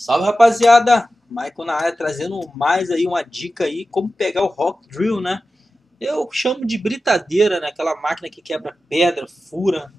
Salve rapaziada, Michael na área trazendo mais aí uma dica aí como pegar o Rock Drill, né? Eu chamo de britadeira, né? Aquela máquina que quebra pedra, fura,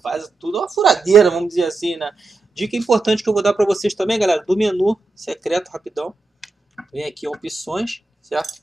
faz tudo, uma furadeira, vamos dizer assim, né? Dica importante que eu vou dar para vocês também, galera, do menu secreto rapidão. Vem aqui opções, certo?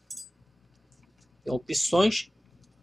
Tem opções,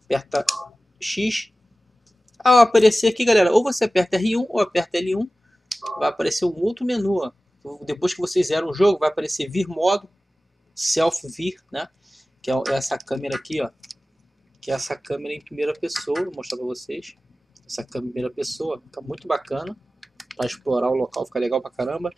aperta X. Ao aparecer aqui, galera, ou você aperta R1 ou aperta L1, vai aparecer um outro menu, ó depois que vocês zeram o jogo, vai aparecer vir modo, self vir, né? Que é essa câmera aqui, ó. Que é essa câmera em primeira pessoa, vou mostrar para vocês. Essa câmera em primeira pessoa, fica muito bacana para explorar o local, fica legal pra caramba.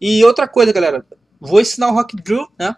E outra coisa, galera, vou ensinar o Rock Drill, né?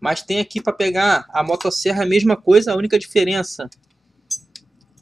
Mas tem aqui para pegar a motosserra a mesma coisa, a única diferença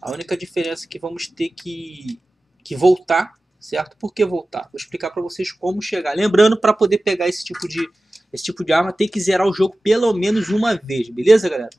a única diferença é que vamos ter que, que voltar certo? Por que voltar? Vou explicar para vocês como chegar. Lembrando, para poder pegar esse tipo de esse tipo de arma, tem que zerar o jogo pelo menos uma vez, beleza, galera?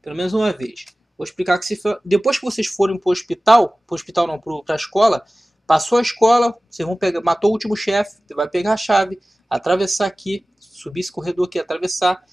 Pelo menos uma vez. Vou explicar que se for, depois que vocês forem para o hospital, para hospital não, para a escola, passou a escola, vocês vão pegar, matou o último chefe, vai pegar a chave, atravessar aqui, subir esse corredor aqui, atravessar,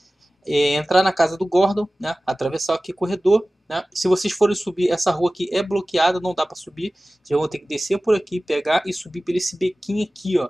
é, entrar na casa do Gordon, né? Atravessar aqui corredor, né? Se vocês forem subir, essa rua aqui é bloqueada, não dá para subir. Vocês vão ter que descer por aqui, pegar e subir por esse bequinho aqui, ó.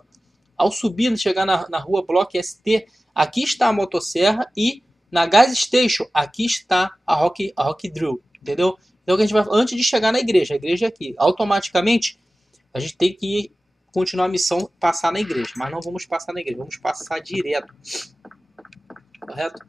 Ao subir, chegar na, na rua Block ST, aqui está a motosserra e na Gas Station, aqui está a Rock, a Rock Drill, entendeu? Então a gente vai, antes de chegar na igreja, a igreja é aqui, automaticamente a gente tem que continuar a missão, passar na igreja, mas não vamos passar na igreja, vamos passar direto, correto?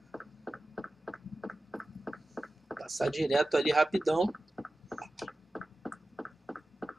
Passar direto ali rapidão.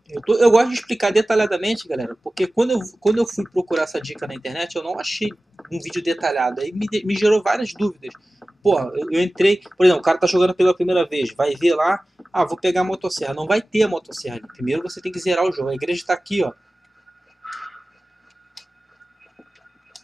Eu, tô, eu gosto de explicar detalhadamente, galera, porque quando eu, quando eu fui procurar essa dica na internet, eu não achei um vídeo detalhado. Aí me, me gerou várias dúvidas. Pô, eu, eu, entrei, por exemplo, o cara tá jogando pela primeira vez, vai ver lá, ah, vou pegar a motosserra. Não vai ter a motosserra. Primeiro você tem que zerar o jogo. A igreja tá aqui, ó.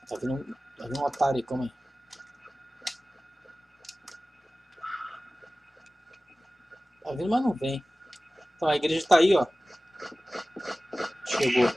Tá vendo, tá vendo um otário aí, calma aí. Tá vindo, mas não vem. Então a igreja tá aí, ó. Chegou.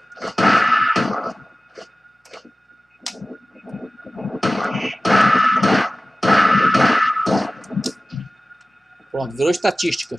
Pronto, virou estatística.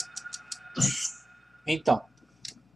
Então,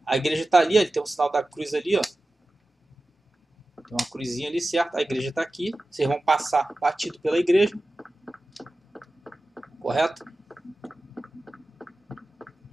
a igreja tá ali, ó, tem um sinal da cruz ali, ó. Tem uma cruzinha ali, certo? A igreja tá aqui. Vocês vão passar batido pela igreja. Correto?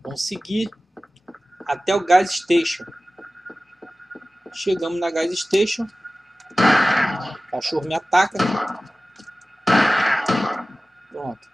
Vamos seguir até o Gas Station. Chegamos na Gas Station. O cachorro me ataca. Pronto.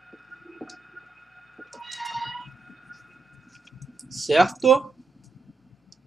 Certo?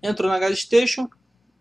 Entrou na Gas Station. O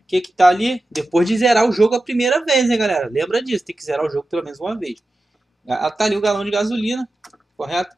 que que tá ali? Depois de zerar o jogo a primeira vez, hein, galera? Lembra disso, tem que zerar o jogo pelo menos uma vez. Tá ali o galão de gasolina, correto?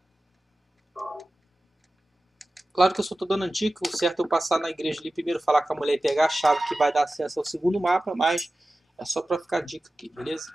Claro que eu só estou dando a dica, o certo é eu passar na igreja ali primeiro, falar com a mulher e pegar a chave que vai dar acesso ao segundo mapa, mas é só para ficar dica aqui, beleza?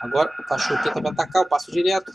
Agora o cachorro tenta me atacar, eu passo direto.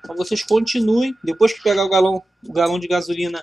Então vocês continuem, depois que pegar o galão, o galão de gasolina,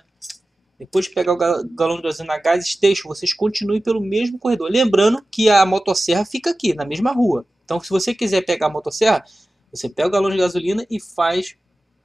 depois de pegar o galão de gasolina na gas station, vocês continuem pelo mesmo corredor. Lembrando que a motosserra fica aqui, na mesma rua. Então se você quiser pegar a motosserra, você pega o galão de gasolina e faz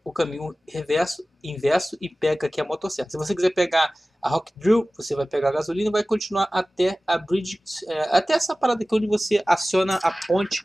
o caminho reverso, inverso e pega aqui a motosserra. Se você quiser pegar a Rock Drill, você vai pegar a gasolina e vai continuar até a bridge, é, até essa parada aqui onde você aciona a ponte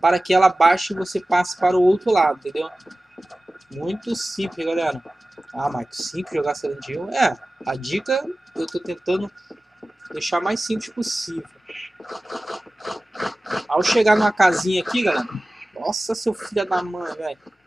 para que ela baixe e você passe para o outro lado, entendeu? Muito simples, galera. Ah, Mike, simples jogar Silent. É, a dica eu estou tentando deixar mais simples possível. Ao chegar numa casinha aqui, galera, nossa, seu filho da mãe, velho.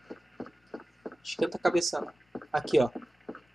Esquenta a cabeça. Aqui, ó.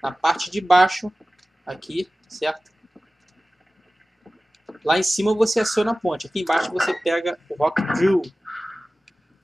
Na parte de baixo, aqui, certo? Lá em cima você aciona a ponte. Aqui embaixo você pega o Rock Drill.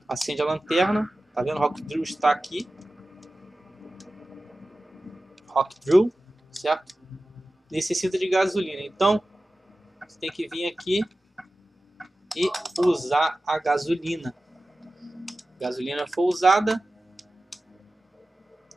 Acende a lanterna. Tá vendo? O Rock Drill está aqui. Rock Drill, certo? Necessita de gasolina. Então, você tem que vir aqui e usar a gasolina. gasolina foi usada,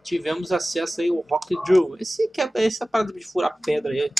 tivemos acesso aí ao Rock Drill. Esse que é essa parada de furar pedra aí.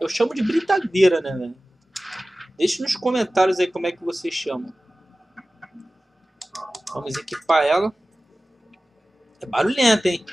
Eu chamo de britadeira, né, velho? Nos comentários aí como é que vocês chamam. Vamos equipar ela. É barulhenta, hein?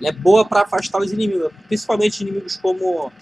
Ela é boa para afastar os inimigos. Principalmente inimigos como...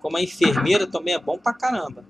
Como a enfermeira também é bom pra caramba.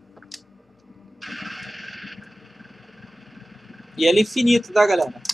E ela é infinita, tá, galera?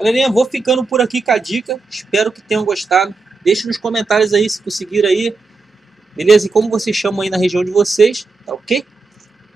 Galerinha, vou ficando por aqui com a dica. Espero que tenham gostado. Deixe nos comentários aí se conseguiram aí. Beleza? E como vocês chamam aí na região de vocês, tá ok?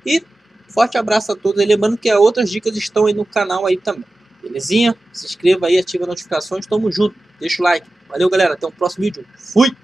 E forte abraço a todos. E lembrando que outras dicas estão aí no canal aí também. Belezinha? Se inscreva aí, ativa as notificações. Tamo junto. Deixa o like. Valeu, galera. Até o próximo vídeo. Fui!